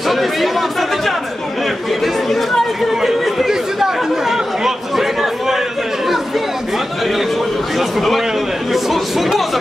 Що ти сюди, Свобода.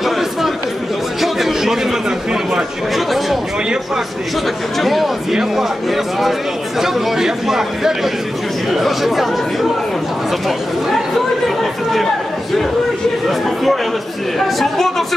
Є факти. Що таке? В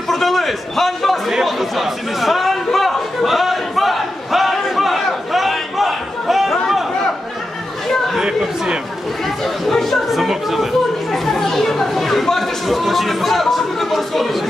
продались! Ганьба свободу! Ганьба! Ганьба! Ганьба! Тихо всім. Замок взяли. Бачите, що свободу не подали, люди порозходилися.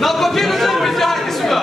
На папір людей притягайте сюди!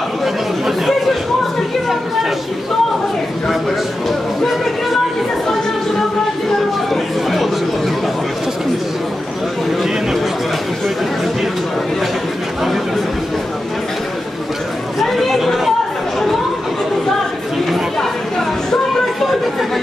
Скільки ж можна кидати наші ноги?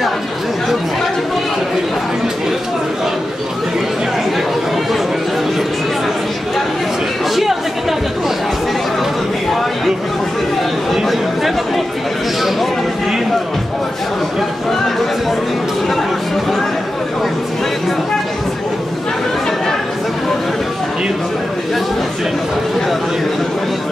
いいね。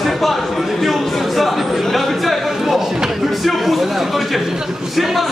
все партии, не делал сердца. Я обещаю вам Бог, вы все будете святой дети. Все нас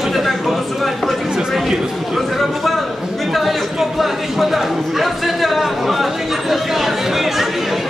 Будете так голосувати проти України. Розграбували, питали, хто платить податки. Я все дам, а ти не дождав, вийшли.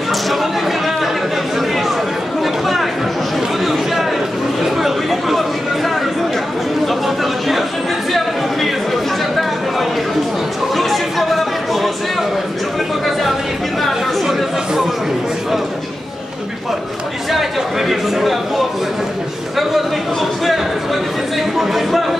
Vamos!